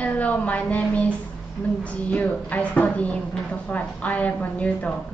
Hello, my name is Moon Ji-yu. I study in Bunta 5. I have a new dog.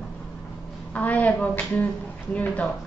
I have a blue new dog.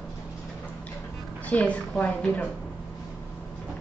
She is quite little.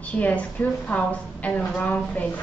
She has cute paws and a round face.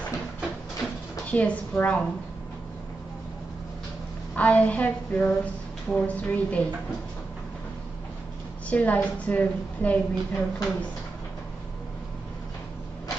She is brown. I have her for three days. She likes to play with her toys.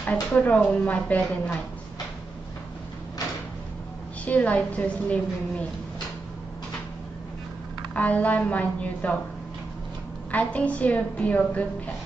I put her on my bed at night. She likes to sleep with me. I like my new dog. I think she will be a good pet.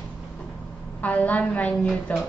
I like my new dog.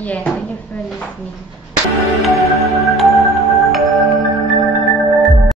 Yeah, thank you for listening.